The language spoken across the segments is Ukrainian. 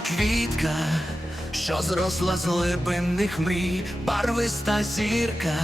квітка, що зросла з глибинних мрій, барвиста зірка,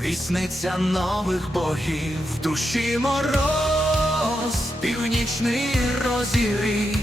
вісниця нових богів, в душі мороз, північний розігрій,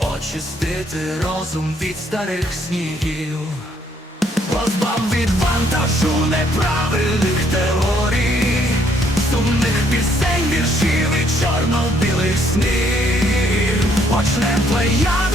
очистити розум від старих снігів. Позбав від вантажу неправильних теорій, сумних пісень, віршів і чорно-білих снів, почнем плеяду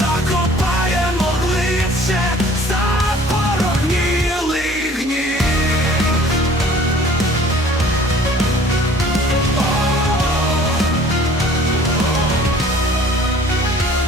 закопаємо глибше за порогнілий гнів.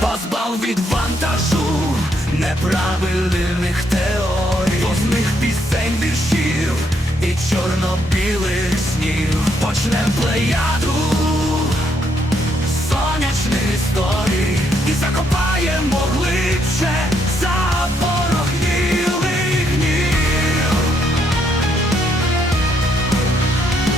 Позбав від вантажу неправильних теорій, Позних пісень віршів і чорно-білих снів Почнем плеяду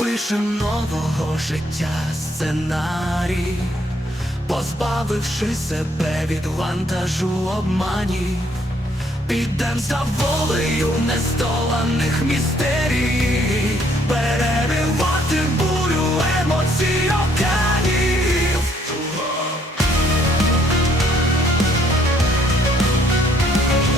Напишем нового життя сценарій, позбавивши себе від вантажу обманів, підем за волею нездоланих містерій, переривати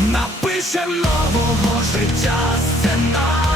Напишем нового життя сценарій,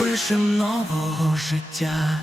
Напишем нового життя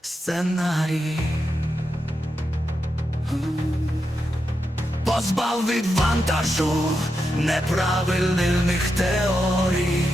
сценарій. Позбав від вантажу неправильних теорій.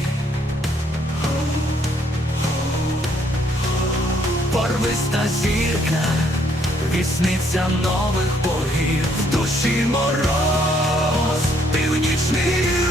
Порвиста зірка, вісниця нових богів, в душі мороз, північний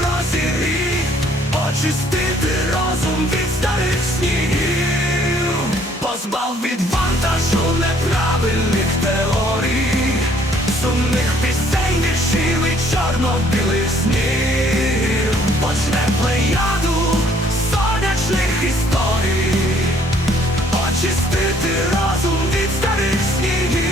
сумних пісень, віршів чорно-білих снів, почне плеяду